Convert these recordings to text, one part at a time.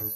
Hello,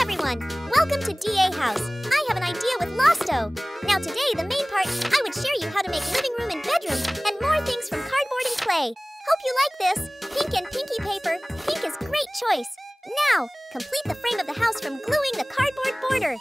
everyone! Welcome to DA House. I have an idea with Lotso. Now, today, the main part, I would share you how to make living room and bedroom and more things from cardboard and clay. Hope you like this. Pink and pinky paper. Pink is great choice. Now, complete the frame of the house from gluing the cardboard border.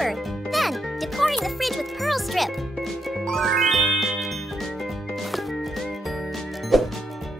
Paper. Then, decoring the fridge with pearl strip.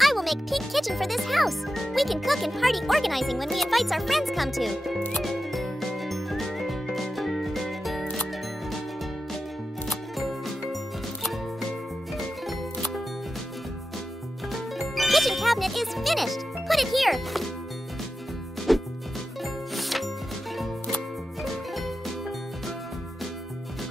I will make pink kitchen for this house. We can cook and party organizing when we invite our friends come to.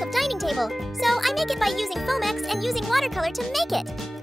A dining table, so I make it by using Foamex and using watercolor to make it.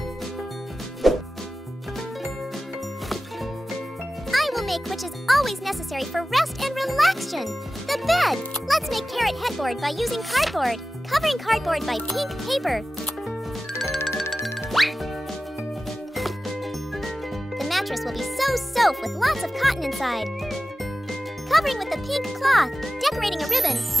The pink cloth, decorating a ribbon.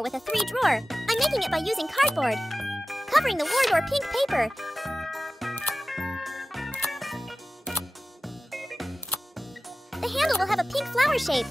door with a three drawer. I'm making it by using cardboard. Covering the war door pink paper. The handle will have a pink flower shape.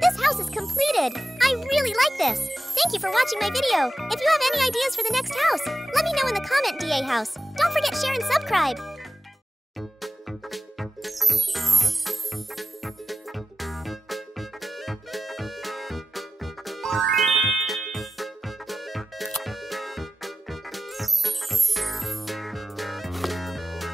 This house is completed. I really like this. Thank you for watching my video. If you have any ideas for the next house, let me know in the comment, DA House. Don't forget share and subscribe.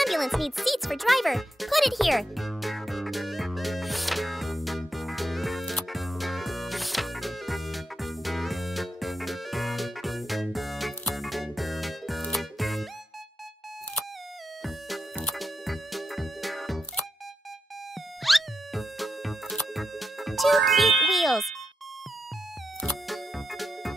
Ambulance needs seats for driver. Put it here.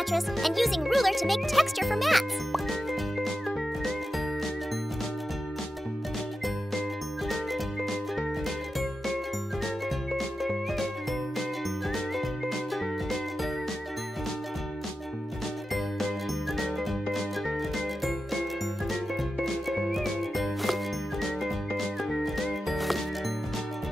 mattress and using ruler to make texture for mats.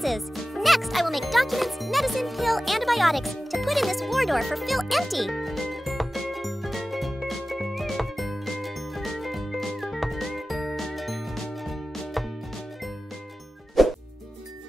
Next, I will make documents, medicine, pill, antibiotics to put in this war door for fill empty.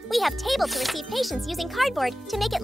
We have table to receive patients using cardboard to make it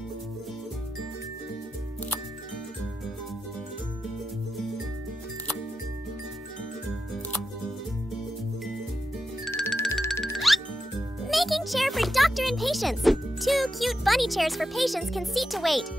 chairs for patients can seat to wait.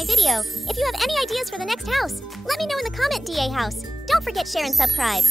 My video. If you have any ideas for the next house, let me know in the comment, DA House. Don't forget share and subscribe.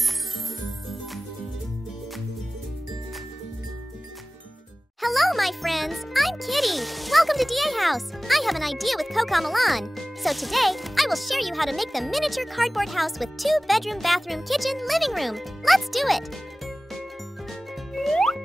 Hello, my friends. I'm Kitty. Welcome to DA House. I have an idea with CoComelon. So today, I will share you how to make the miniature cardboard house with two bedroom, bathroom, kitchen, living room. Let's do it!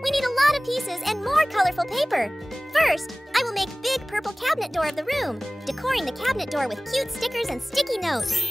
We need a lot of pieces and more colorful paper. First, I will make big purple cabinet door of the room, decoring the cabinet door with cute stickers and sticky notes.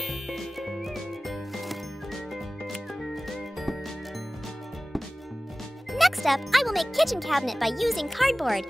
Next up, I will make kitchen cabinet by using cardboard.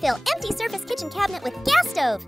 Fill empty surface kitchen cabinet with gas stove.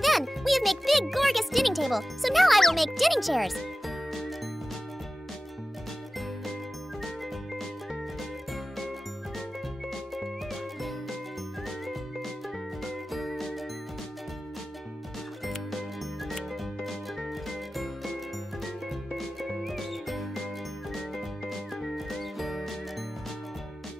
Then, we have make big gorgeous dining table, so now I will make dining chairs.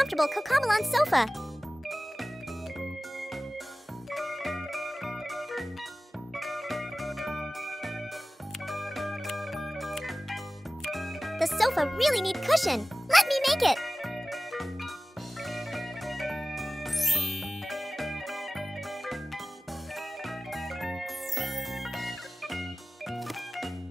Comfortable Cocomelon sofa.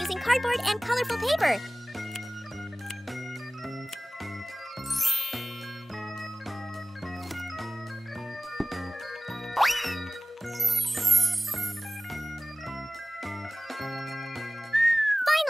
Using cardboard and colorful paper.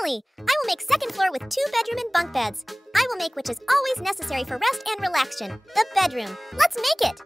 Finally, I will make second floor with two bedroom and bunk beds. I will make which is always necessary for rest and relaxation, the bedroom. Let's make it!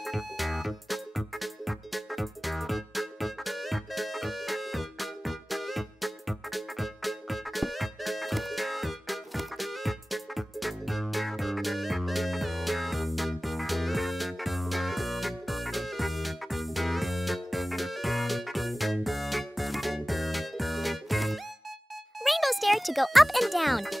Stair to go up and down.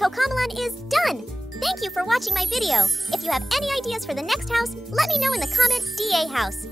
Cocomelon is done! Thank you for watching my video. If you have any ideas for the next house, let me know in the comment DA house.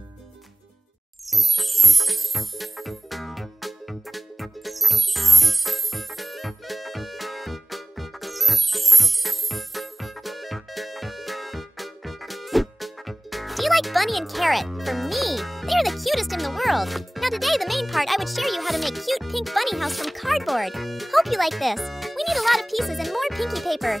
Bunny and Carrot. For me, they're the cutest in the world. Now today, the main part, I would share you how to make cute pink bunny house from cardboard. Hope you like this. We need a lot of pieces and more pinky paper.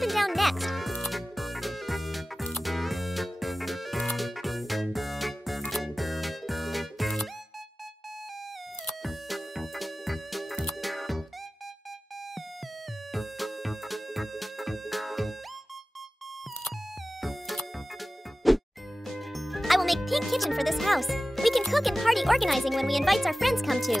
too.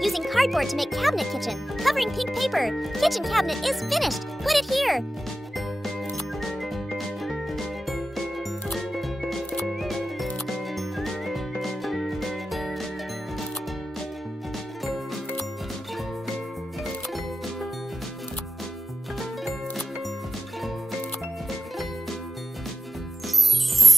Using cardboard to make cabinet kitchen. Covering pink paper. Kitchen cabinet is finished. Put it here.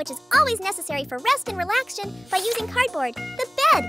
which is always necessary for rest and relaxation by using cardboard, the bed.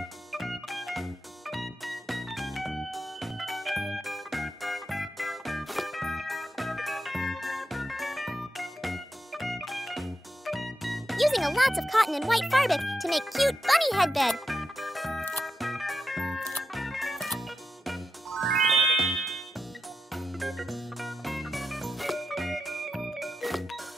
Using a lots of cotton and white farbic to make cute bunny head bed.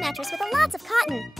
mattress with lots of cotton.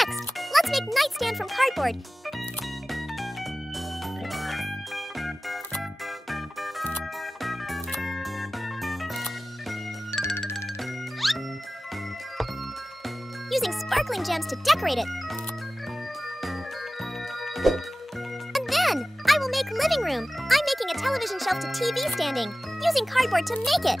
to make it.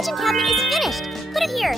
kitchen cabinet is finished! Put it here!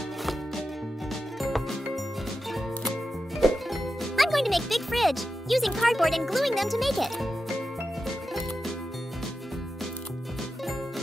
I'm going to make Big Fridge, using cardboard and gluing them to make it.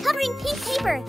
Covering pink paper,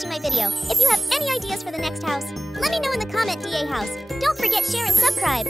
watching my video. If you have any ideas for the next house, let me know in the comment, DA House. Don't forget share and subscribe.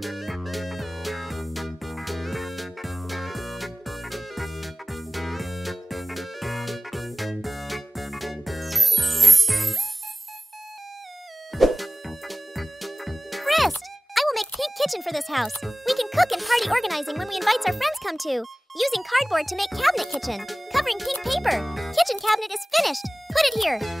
House. We can cook and party organizing when we invite our friends come to. Using cardboard to make cabinet kitchen. Covering pink paper. Kitchen cabinet is finished. Put it here.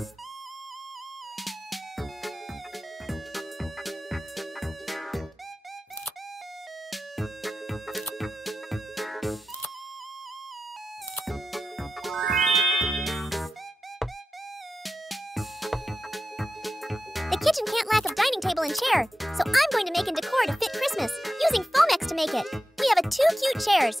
Kitchen can't lack a dining table and chair, so I'm going to make a decor to fit Christmas, using Foamex to make it. We have a two cute chairs.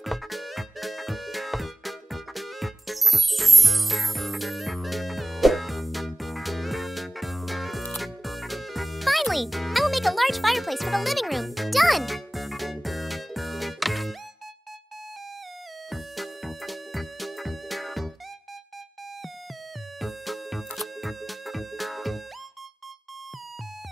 Finally, I will make a large fireplace for the living room. Done!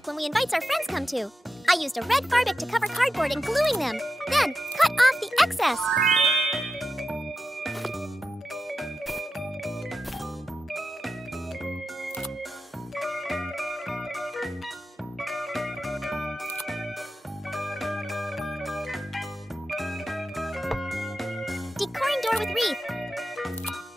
When we invite our friends come to. I used a red Farbic to cover cardboard and gluing them.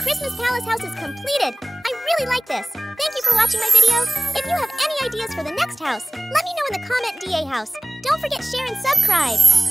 Christmas Palace house is completed. I really like this. Thank you for watching my video. If you have any ideas for the next house, let me know in the comment DA house. Don't forget share and subscribe.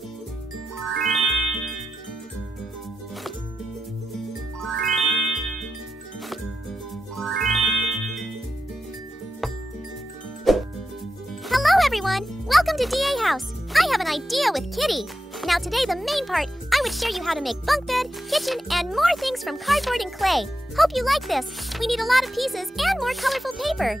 You like this. We need a lot of pieces and more colorful paper.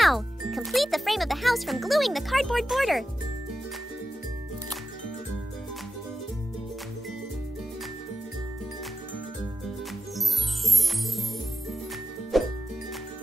Now, complete the frame of the house from gluing the cardboard border.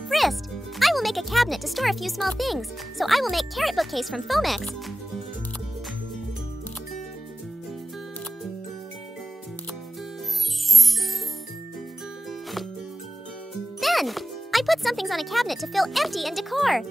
Frist, I will make a cabinet to store a few small things, so I will make carrot bookcase from Foamex. On a cabinet to fill empty and decor.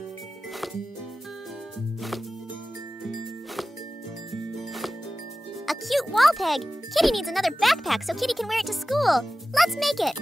A cute wall peg. Kitty needs another backpack so Kitty can wear it to school. Let's make it.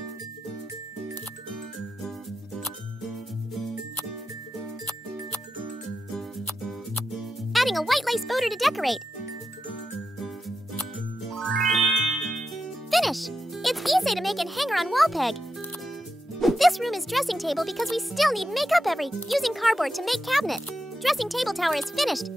Adding a white lace boater to decorate. Finish! It's easy to make and hanger on wall peg. This room is dressing table because we still need makeup every using cardboard to make cabinet. Dressing table tower is finished.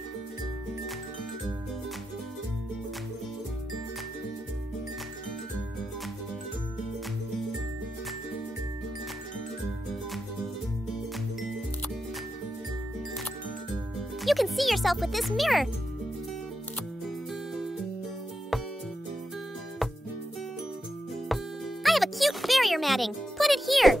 Have a cute barrier matting. Put it here.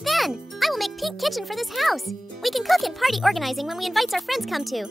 Then, I will make pink kitchen for this house. We can cook and party organizing when we invite our friends come to.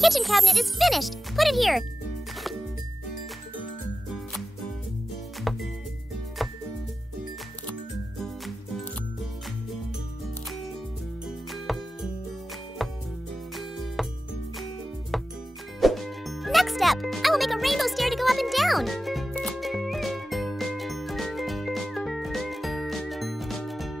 Kitchen cabinet is finished. Put it here.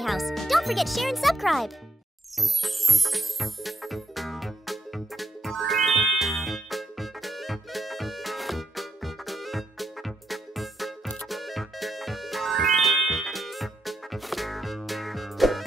House. Don't forget share and subscribe.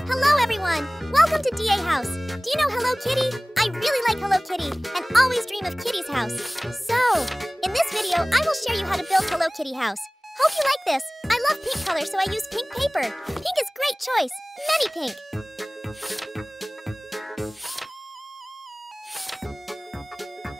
Hello everyone! Welcome to DA House. Do you know Hello Kitty? I really like Hello Kitty and always dream of Kitty's house. So, in this video, I will share you how to build Hello Kitty house. Hope you like this. I love pink color, so I use pink paper. Pink is great choice. Many pink.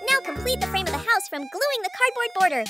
Now complete the frame of the house from gluing the cardboard border.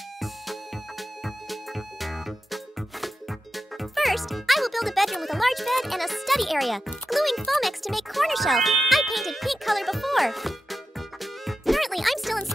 First, I will build a bedroom with a large bed and a study area, gluing Foamex to make corner shelf. I painted pink color before.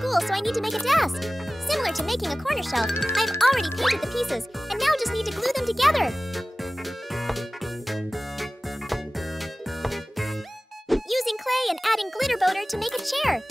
School, so I need to make a desk. Similar to making a corner shelf, I've already painted the pieces, and now just need to glue them together. Using clay and adding glitter boater to make a chair.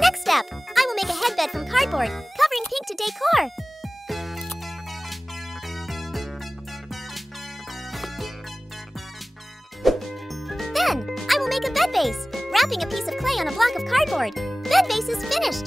Next step, I will make a headbed from cardboard, covering pink to decor. Base, a piece of clay on a block of cardboard. Bed base is finished.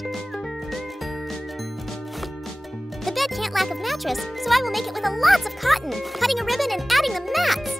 The bed can't lack of mattress, so I will make it with a lots of cotton, cutting a ribbon and adding the mats.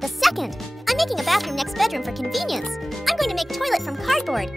The second, I'm making a bathroom next bedroom for convenience. I'm going to make toilet from cardboard.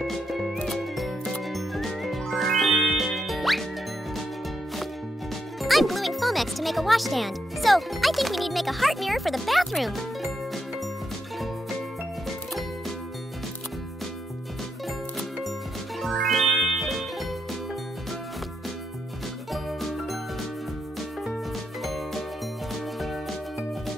Washstand, so I think we need to make a heart mirror for the bathroom.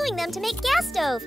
Gluing them to make gas stove.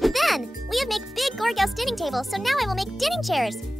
Then, we have make big Gorgauss dining table, so now I will make dining chairs.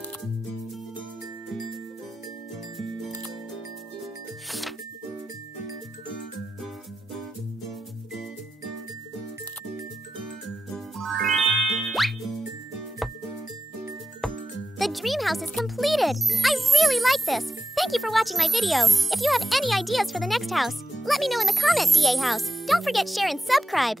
The dream house is completed! I really like this! Thank you for watching my video. If you have any ideas for the next house, let me know in the comment, DA House. Don't forget share and subscribe.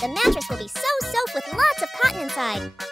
The mattress will be so soft with lots of cotton inside.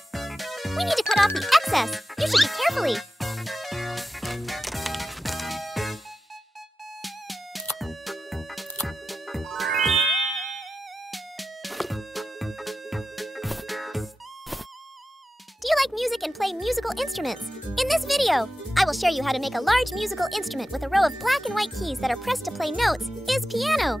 show you how to make a large musical instrument with a row of black and white keys that are pressed to play notes is piano.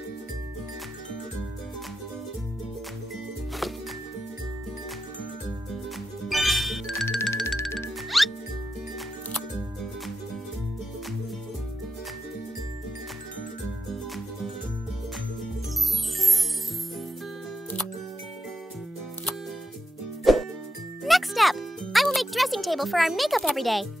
every day.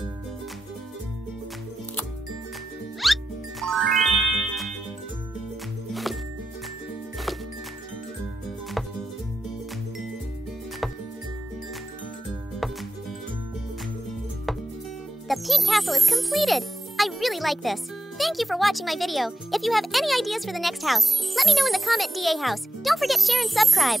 the pink castle is completed. I really like this. Thank you for watching my video. If you have any ideas for the next house, let me know in the comment DA house. Don't forget share and subscribe.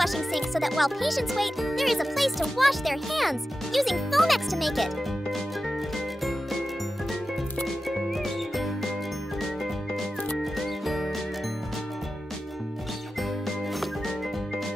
dishwashing sink so that while patients wait, there is a place to wash their hands, using foamex to make it.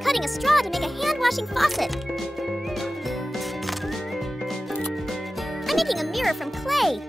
Cutting a straw to make a hand-washing faucet. I'm making a mirror from clay.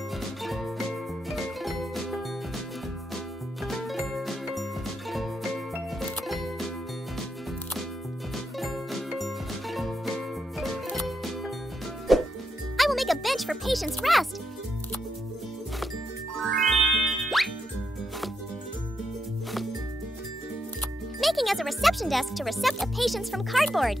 cardboard.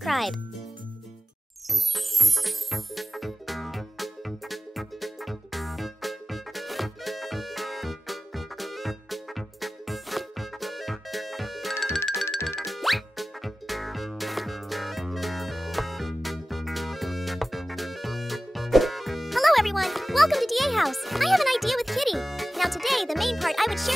subscribe.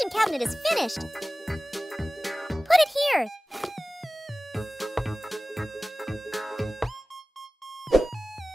kitchen cabinet is finished. Put it here.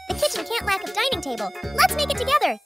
The kitchen can't lack a dining table. Let's make it together.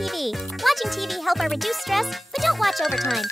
TV? Watching TV help our reduce stress, but don't watch overtime.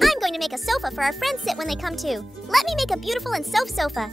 I'm going to make a sofa for our friends sit when they come too. Let me make a beautiful and soft sofa.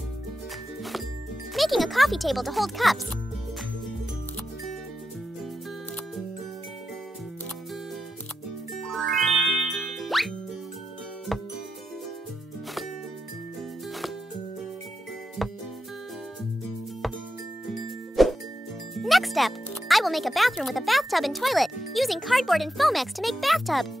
Bathtub and toilet using cardboard and Foamex to make bathtub.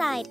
Inside.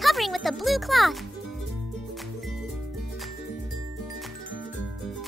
Covering with a blue cloth.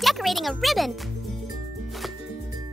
Decorating a ribbon.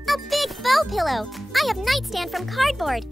A big bow pillow. I have nightstand from cardboard.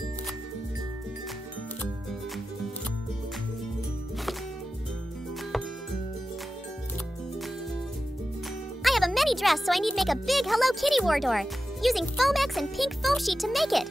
I have a mini dress, so I need to make a big Hello Kitty war door, using Foamex and pink foam sheet to make it.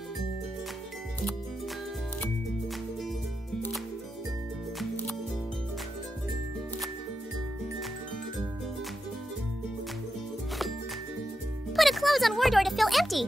On war door to fill empty.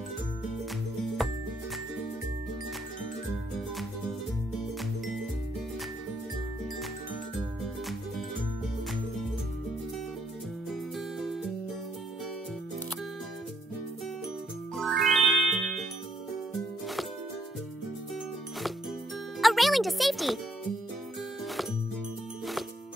A railing to safety.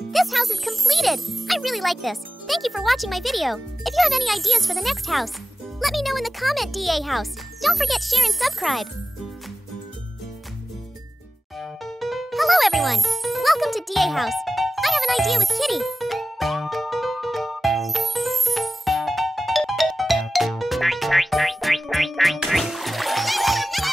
This house is completed. I really like this. Thank you for watching my video. If you have any ideas for the next house, comment DA house. Don't forget share and subscribe. Hello everyone. Welcome to DA house.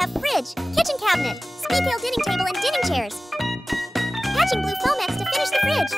have fridge, kitchen cabinet, sweet pail dining table, and dining chairs. Patching blue Foamex to finish the fridge.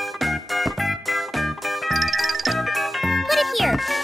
Put it here.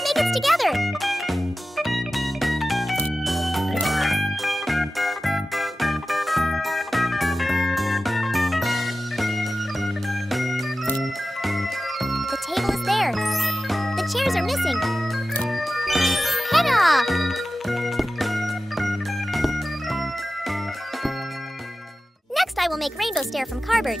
from cardboard.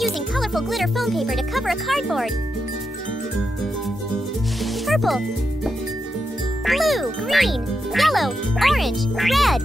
Using colorful glitter foam paper to cover a cardboard. Purple. Blue, green, yellow, orange, red,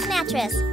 mattress.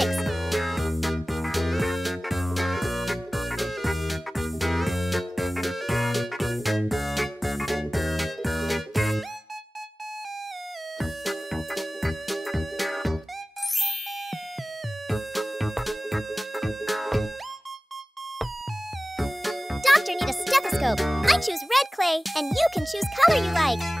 can choose color you like.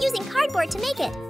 using cardboard to make it.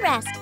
rest.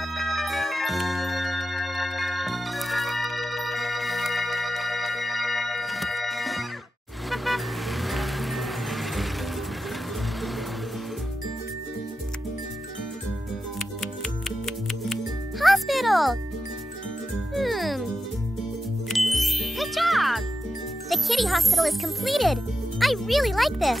hospital is completed. I really like this.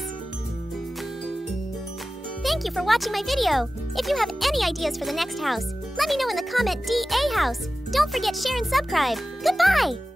Thank you for watching my video. If you have any ideas for the next house, let me know in the comment DA house. Don't forget share and subscribe. Goodbye!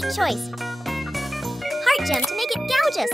Great choice. Heart gem to make it gorgeous.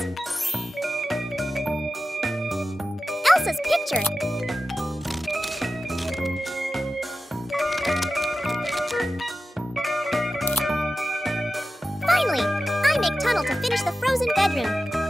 Elsa's picture. Finally, I make tunnel to finish the frozen bedroom.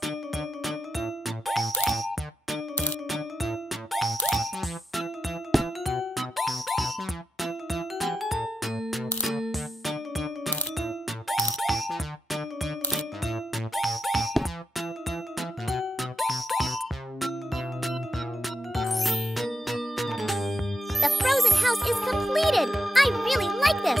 House is completed! I really like this!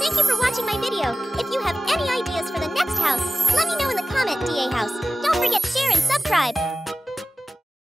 Thank you for watching my video. If you have any ideas for the next house, let me know in the comment, DA House. Don't forget to share and subscribe.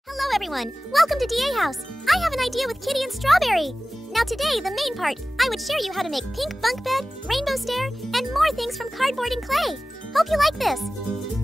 Hello everyone, welcome to DA House. I have an idea with Kitty and Strawberry. Now today, the main part, I would share you how to make pink bunk bed, rainbow stair, and more things from cardboard and clay. Hope you like this.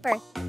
Paper.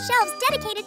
shelves dedicated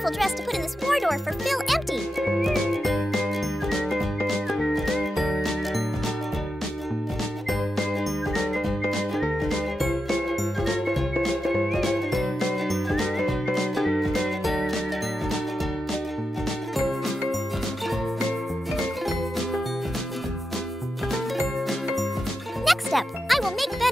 beautiful dress to put in this war door for fill empty.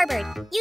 Harvard. You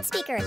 loudspeaker.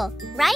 Adorable, right?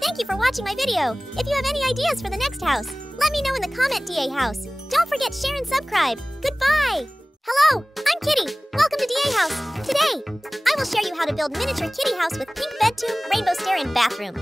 Thank you for watching my video. If you have any ideas for the next house, let me know in the comment DA house. Don't forget share and subscribe. Goodbye. Hello, I'm Kitty. Welcome to DA House. Today, I will show you how to build miniature kitty house with pink bed tomb, rainbow stair, and bathroom.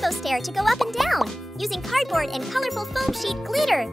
Rainbow stair to go up and down, using cardboard and colorful foam sheet glitter.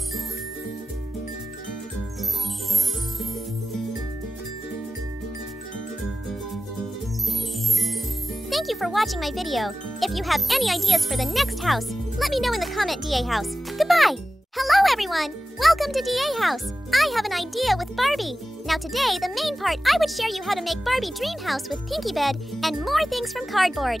Ideas for the next house, let me know in the comment DA house. Goodbye! Hello everyone! Welcome to DA house. I have an idea with Barbie. Now today, the main part, I would share you how to make Barbie dream house with Pinky bed and more things from cardboard.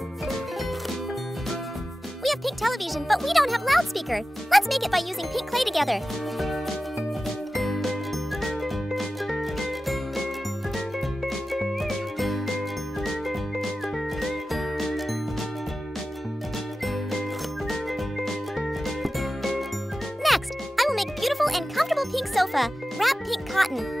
comfortable pink sofa, wrap pink cotton,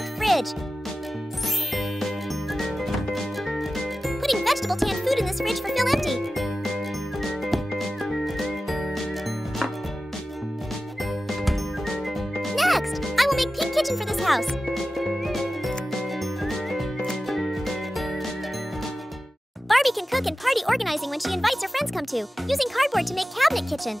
to, using cardboard to make cabinet kitchen.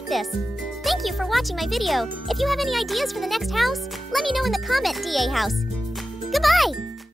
Like this. Thank you for watching my video. If you have any ideas for the next house, let me know in the comment, DA House. Goodbye!